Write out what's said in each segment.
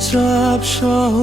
সব সহ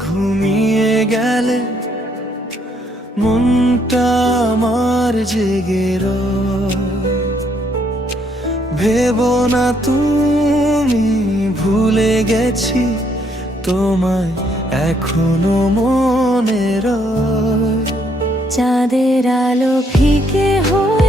ঘুমিয়ে গেলে মনটা আমার জেগে। ভেবো না তুমি ভুলে গেছি তোমায় এখনও মনের চাঁদের আলো ফিকে হয়ে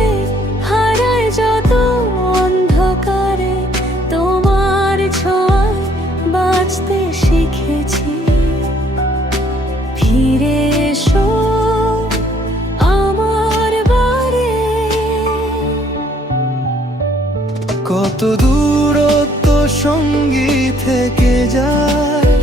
কত দূরত্ব সঙ্গী থেকে যায়।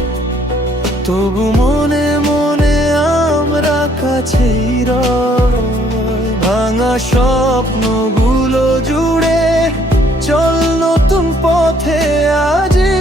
তবু মনে মনে আমরা কাছেই ভাঙা স্বপ্নগুলো জুড়ে চল নতুন পথে আজি।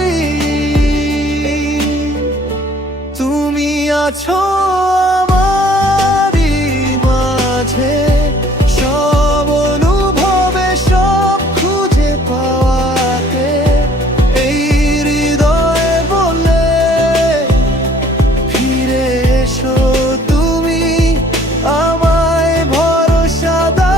তুমি আছো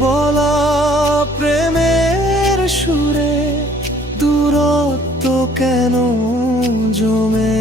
বলা প্রেমের সুরে দূরত্ব কেন জমে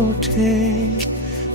ওঠে?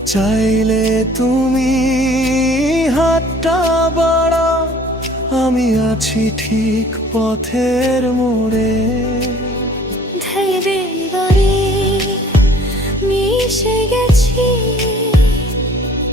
চাইলে তুমি হাতটা বাড়াও আমি আছি ঠিক পথের মোড়ে। ধীরে মিশে গেছি,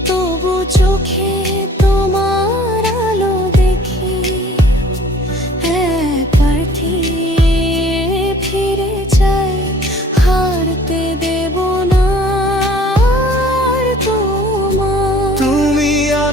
তবু চোখে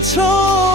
তুমি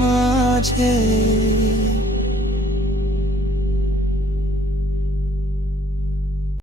মাঝে